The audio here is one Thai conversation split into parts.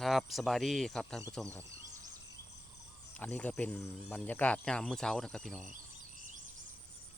ครับสบายดีครับท่านผู้ชมครับ อันนี้ก็เป็นบรรยากาศยามมื้อเช้านะครับพี่น้อง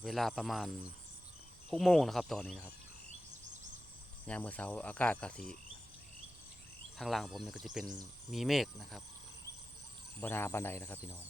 เวลาประมาณหกโมงนะครับ ตอนนี้นะครับยามมื้อเช้าอากาศก็สิทางล่างผมเนี่ยก็จะเป็นมีเมฆนะครับบนาบันไดนะครับพี่น้อง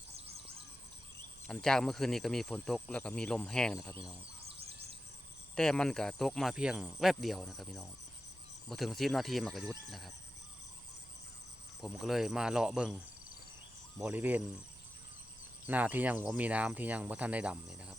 อันจากเมื่อคืนนี้ก็มีฝนตกแล้วก็มีลมแห้งนะครับพี่น้อง แต่มันก็ตกมาเพียงแวบเดียวนะครับพี่น้องมาถึงสิบนาทีมันก็ยุดนะครับ ผมก็เลยมาเลาะเบิงบริเวณ หน้าที่ยังว่ามีน้ำที่ยังว่าท่านได้ดำนี่นะครับ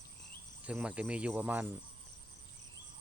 ซึ่งมันก็มีอยู่ประมาณ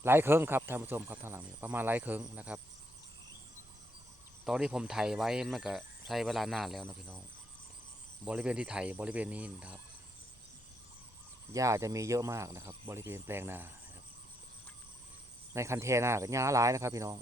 หลายเคิงครับท่านผู้ชมครับทางหลังประมาณหลายเคิงนะครับ ตอนที่ผมไถไว้มันก็ใช้เวลานานแล้วนะพี่น้อง บริเวณที่ไถบริเวณนี้นะครับหญ้าจะมีเยอะมากนะครับ บริเวณแปลงนาในคันเทนาก็หญ้าหลายนะครับพี่น้อง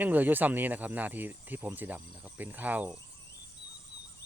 ยังเหลืออยู่ซ้ำนี้นะครับ หน้าที่ที่ผมสีดำนะครับ เป็นข้าว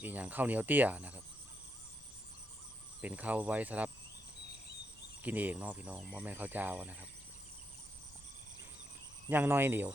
อีกอย่างข้าวเหนียวเตี้ยนะครับ เป็นข้าวไว้สำหรับกินเองเนาะพี่น้องบ่แม่ข้าวเจ้านะครับย่างน้อยเดียว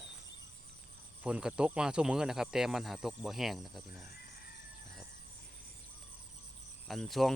ฝนกระตกมาช่วมือนะครับ แต่มันหาตกบ่แห้งนะครับพี่น้องนะครับอันช่วง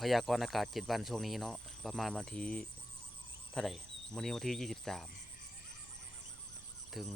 พยากรณ์อากาศเจ็ดวันช่วงนี้เนาะประมาณวันที่เท่าไหร่วันนี้วันที่ยี่สิบสาม ถึง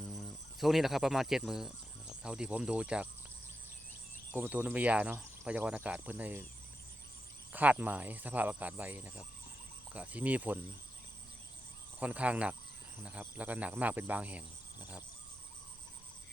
ช่วงนี้นะครับประมาณเจ็ดมือนะครับเท่าที่ผมดูจากกรมตุนิยมยาเนาะพยากรณ์อากาศเพิ่อนในคาดหมายสภาพอากาศไว้นะครับก็ที่มีฝนค่อนข้างหนักนะครับ แล้วก็หนักมากเป็นบางแห่งนะครับ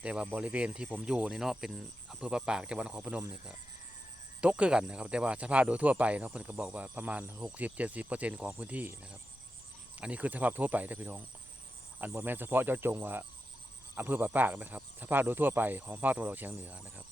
แต่ว่าบริเวณที่ผมอยู่นี่เนาะเป็นอำเภอปะปากจังหวัดนครพนมเนี่ยก็ตกคือกันนะครับ แต่ว่าสภาพโดยทั่วไปเนาะเพิ่นก็บอกว่าประมาณ 60-70%ของพื้นที่นะครับ อันนี้คือสภาพทั่วไปนะพี่น้อง อันบนแม่นเฉพาะเจ้าจงว่า อำเภอปะปากนะครับ สภาพโดยทั่วไปของภาคตะวันออกเฉียงเหนือนะครับ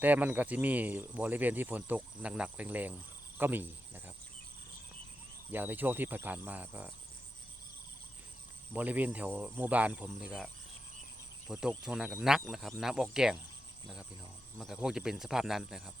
แต่มันก็จะมีบริเวณที่ฝนตกหนักๆแรงๆก็มีนะครับ อย่างในช่วงที่ผ่านๆมาก็ บริเวณแถวหมู่บ้านผมนี่ก็ฝนตกช่วงนั้นก็นักนะครับ น้ำออกแก่งนะครับพี่น้องมันก็คงจะเป็นสภาพนั้นนะครับ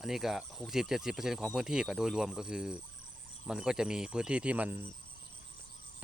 อันนี้ก็หกสิบเจ็ดสิบเปอร์เซ็นของพื้นที่ก็โดยรวมก็คือ มันก็จะมีพื้นที่ที่มัน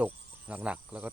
ตกหนักๆแล้วก็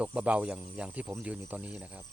ตกเบาๆอย่างอย่างที่ผมยืนอยู่ตอนนี้นะครับ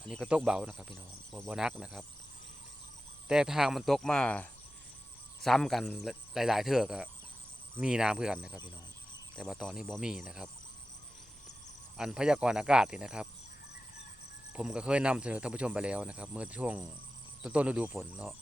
อันนี้ก็ตกเบานะครับพี่น้องบบนักนะครับ แต่ทางมันตกมาซ้ำกันหลาย ๆ เทือกมีน้ำเพื่อกันนะครับพี่น้อง แต่ว่าตอนนี้บ่มีนะครับ อันพยากรณ์อากาศนี่นะครับ ผมก็เคยนำเสนอท่านผู้ชมไปแล้วนะครับ เมื่อช่วงต้นต้นฤดูฝนเนาะ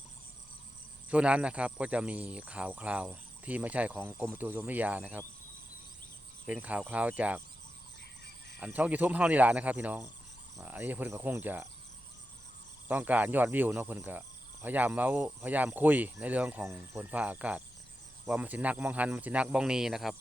ช่วงนั้นนะครับก็จะมีข่าวคราวที่ไม่ใช่ของกรมอุตุนิยมวิทยานะครับ เป็นข่าวคราวจาก อันช่องยูทูบเฮานี่แหละนะครับพี่น้องอันนี้เพิ่นก็คงจะต้องการยอดวิวเนาะเพิ่นก็พยายามเว้าพยายามคุยในเรื่องของฝนฟ้าอากาศ ว่ามันสิหนักมองหันมันสิหนักบองนี้นะครับ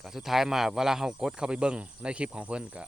ก็สุดท้ายมาเวลาเฮากดเข้าไปเบิ่งในคลิปของเพิ่นก็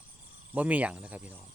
บ่มีหยังนะครับพี่น้อง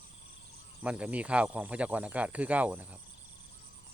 มันก็มีข่าวของพยากรณ์อากาศคือเก้านะครับ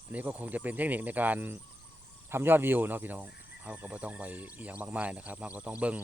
อันนี้ก็คงจะเป็นเทคนิคในการทำยอดวิวเนาะพี่น้องเขาก็บ่ต้องไปอหย่างมากมายนะครับเราก็ต้องเบิ่ง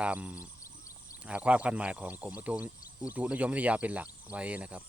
ตาม ความคาดหมายของกรมอุตุอุตุนิยมวิทยาเป็นหลักไว้นะครับ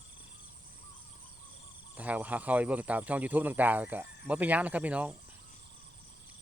ถ้าหากเข้าไปเบิ่งตามช่อง YouTube ต่างๆก็บ่เป็นยังนะครับพี่น้อง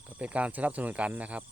ก็เป็นการสนับสนุนกันนะครับ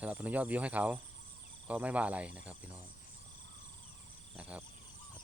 สนับสนุนยอดวิวให้เขา ก็ไม่ว่าอะไรนะครับพี่น้องนะครับ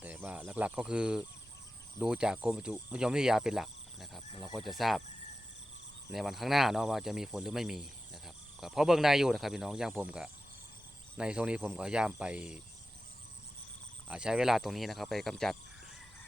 แต่ว่าหลักๆก็คือดูจากกรมอุตุนิยมวิทยาเป็นหลักนะครับ เราก็จะทราบในวันข้างหน้าเนาะว่าจะมีฝนหรือไม่มีนะครับก็เพราะเบิ่งได้อยู่นะครับพี่น้องอย่างผมก็ ในช่วงนี้ผมก็ยายามไปใช้เวลาตรงนี้นะครับ ไปกำจัด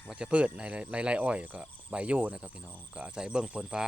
วัชพืชในไรไรอ้อยก็ใบโย่นะครับพี่น้องก็อาศัยเบิ่งฝนฟ้า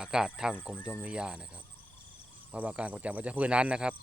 อากาศทางกรมอุตุนิยมวิทยานะครับเพราะว่าการกำจัดวัชพืชนั้นนะครับ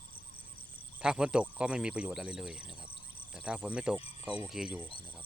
ถ้าฝนตกก็ไม่มีประโยชน์อะไรเลยนะครับ แต่ถ้าฝนไม่ตกก็โอเคอยู่นะครับ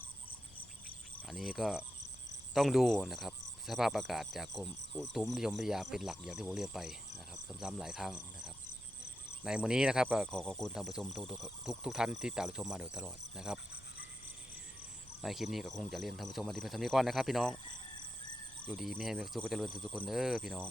อันนี้ก็ต้องดูนะครับสภาพอากาศจากกรมอุตุนิยมวิทยาเป็นหลักอย่างที่ผมเรียนไปนะครับซ้ำๆหลายครั้งนะครับ ในวันนี้นะครับก็ขอขอบคุณท่านผู้ชมทุกทุกทุกท่านที่ตามรับชมมาโดยตลอดนะครับ ในคลิปนี้ก็คงจะเรียนท่านผู้ชมมาที่เป็นสำนีก่อนนะครับ พี่น้อง อยู่ดีไม่ให้มีสุขก็เจริญสุขทุกคนเด้อพี่น้อง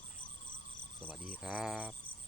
สวัสดีครับ